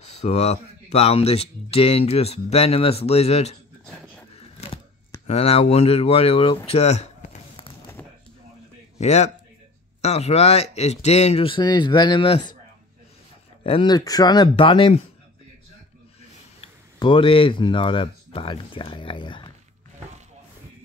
So I found this dangerous venomous lizard and I wondered what he were up to. Yep, that's right, it's dangerous and he's venomous and they're trying to ban him. But he's not a bad guy, are you?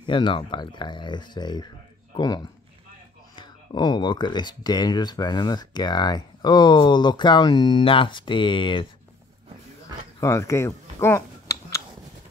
You're not a bad guy, are you, Steve? Come on. Oh, look at this dangerous, venomous guy. Oh, look how nasty he is. Come on, let's get. Come on.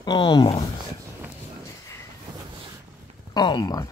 Oh, man. Oh, man.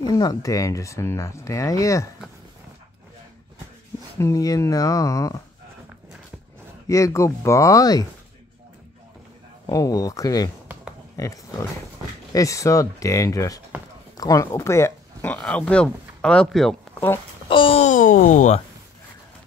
You're not dangerous and nasty, are you? You're not. You're a good boy. Oh, look at him. It's so, it's so dangerous. Come on, up here. I'll help, I'll help you. Oh!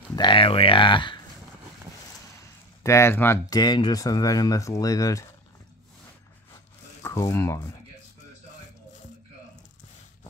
There we are. There's my dangerous and venomous lizard. Come on.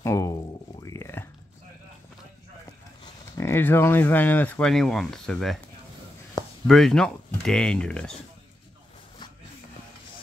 Oh, yeah. He's only venomous when he wants to be. But he's not dangerous.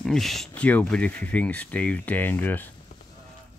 You're stupid if you think Steve's dangerous.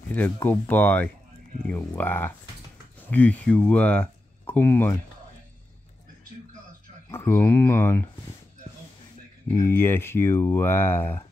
He's a good boy. You are. Yes, you are. Come on. Come on. Yes, you are.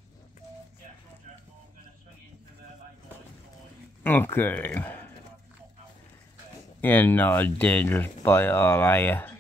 Okay. You're not a dangerous boy, are you?